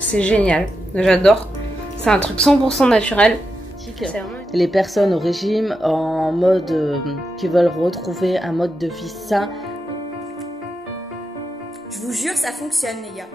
C'est génial, j'adore. C'est un truc 100% naturel. Les personnes au régime en mode euh, qui veulent retrouver un mode de vie sain. Je vous jure, ça fonctionne, les gars.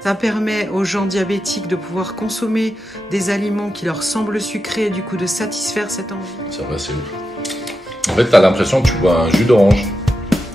Ça permet aux gens diabétiques de pouvoir consommer des aliments qui leur semblent sucrés et du coup de satisfaire cette envie. Ça va, c'est ouf. En fait, t'as l'impression que tu bois un jus d'orange.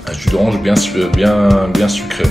Un jus d'orange bien, bien, bien sucré.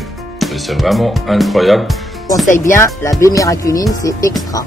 Et c'est vraiment incroyable. Je conseille bien la B-miraculine, c'est extra.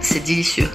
C'est délicieux.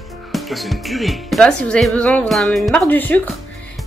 C'est une tuerie. Je sais pas si vous avez besoin, vous en avez marre du sucre.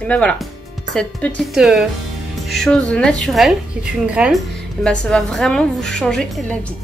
Et ben voilà, cette petite euh, chose naturelle qui est une graine, et ben ça va vraiment vous changer la vie.